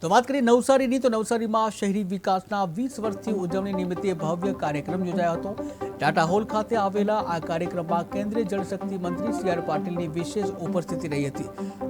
તો વાત કરીએ નવસારીની, તો નવસારીમાં શહેરી વિકાસના વીસ વર્ષથી ઉજવણી નિમિત્તે ભવ્ય કાર્યક્રમ યોજાયો હતો. ટાટા હોલ ખાતે આવેલા આ કાર્યક્રમમાં કેન્દ્રીય જળશક્તિ મંત્રી સી આર પાટીલની વિશેષ ઉપસ્થિતિ રહી હતી.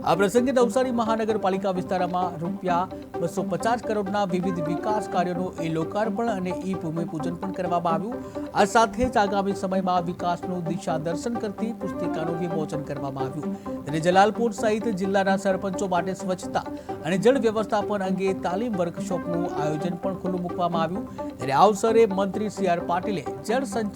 આ પ્રસંગે નવસારી મહાનગરપાલિકા વિસ્તારમાં રૂપિયા બસો પચાસ કરોડના વિવિધ વિકાસ કાર્યોનું ઈ લોકાર્પણ અને ઈ ભૂમિપૂજન પણ કરવામાં આવ્યું. આ સાથે જ આગામી સમયમાં વિકાસનું દિશા દર્શન કરતી પુસ્તિકાનું વિમોચન કરવામાં આવ્યું. અને જલાલપુર સહિત જિલ્લાના સરપંચો માટે સ્વચ્છતા અને જળ વ્યવસ્થાપન અંગે તાલીમ વર્કશોપનું આયોજન પણ ખુલ્લું મૂકવામાં આવ્યું. ત્યારે આ અવસરે મંત્રી સી આર પાટીલે જળ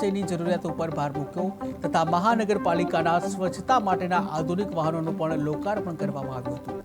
સંચયની જરૂરિયાત ઉપર ભાર મૂક્યો તથા મહાનગરપાલિકાના સ્વચ્છતા માટેના આધુનિક વાહનોનું પણ લોકાર્પણ કરવામાં આવ્યું હતું.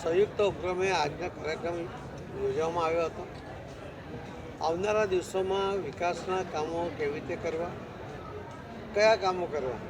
સંયુક્ત ઉપક્રમે આજનો કાર્યક્રમ યોજવામાં આવ્યો હતો. આવનારા દિવસોમાં વિકાસના કામો કેવી રીતે કરવા, કયા કામો કરવા,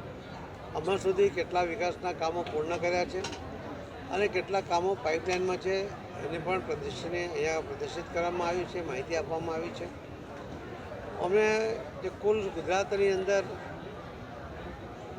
હમણાં સુધી કેટલા વિકાસના કામો પૂર્ણ કર્યા છે અને કેટલા કામો પાઇપલાઇનમાં છે એને પણ પ્રદર્શને અહીંયા પ્રદર્શિત કરવામાં આવ્યું છે, માહિતી આપવામાં આવી છે. અમે જે કુલ ગુજરાતની અંદર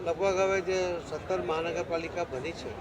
લગભગ હવે જે સત્તર મહાનગરપાલિકા બની છે,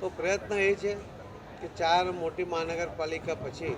તો પ્રયત્ન એ છે કે ચાર મોટી મહાનગરપાલિકા પછી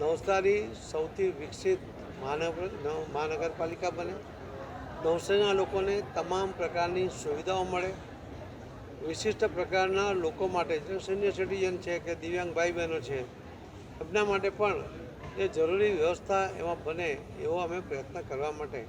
નવસારી સૌથી વિકસિત મહાનગર મહાનગરપાલિકા બને. નવસારીના લોકોને તમામ પ્રકારની સુવિધાઓ મળે. વિશિષ્ટ પ્રકારના લોકો માટે જે સિનિયર સિટીઝન છે કે દિવ્યાંગ ભાઈ બહેનો છે, એમના માટે પણ જે જરૂરી વ્યવસ્થા એમાં બને એવો અમે પ્રયત્ન કરવા માટે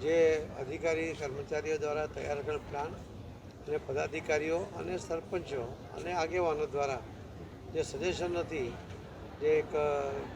જે અધિકારી, કર્મચારીઓ દ્વારા તૈયાર કરેલ પ્લાન અને પદાધિકારીઓ અને સરપંચો અને આગેવાનો દ્વારા જે સજેશન નથી જે એક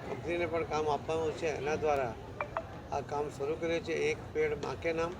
કંપનીને પણ કામ આપવાનું છે, એના દ્વારા આ કામ શરૂ કર્યું છે. એક પેડ માકે નામ.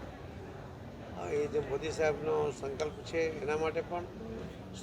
એ જે મોદી સાહેબનો સંકલ્પ છે, એના માટે પણ,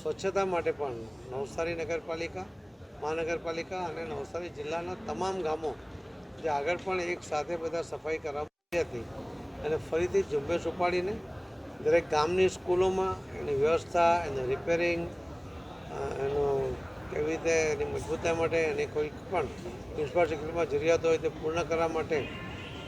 સ્વચ્છતા માટે પણ નવસારી નગરપાલિકા મહાનગરપાલિકા અને નવસારી જિલ્લાના તમામ ગામો જે આગળ પણ એક સાથે બધા સફાઈ કરવામાં હતી અને ફરીથી ઝુંબેશ ઉપાડીને દરેક ગામની સ્કૂલોમાં એની વ્યવસ્થા, એનું રિપેરિંગ એનું કેવી રીતે એની મજબૂતાઈ માટે એની કોઈ પણ ઇન્ફ્રાસ્ટ્રક્ચરમાં જરૂરિયાત હોય તે પૂર્ણ કરવા માટે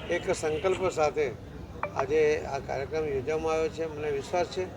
એક સંકલ્પ સાથે આજે આ કાર્યક્રમ યોજવામાં આવ્યો છે. મને વિશ્વાસ છે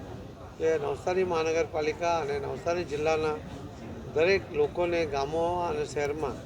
કે નવસારી મહાનગરપાલિકા અને નવસારી જિલ્લાના દરેક લોકોને ગામો અને શહેરમાં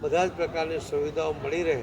બધા જ પ્રકારની સુવિધાઓ મળી રહે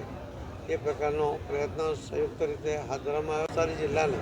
એ પ્રકારનો પ્રયત્ન સંયુક્ત રીતે હાથ ધરવામાં આવ્યો. સારી જિલ્લાને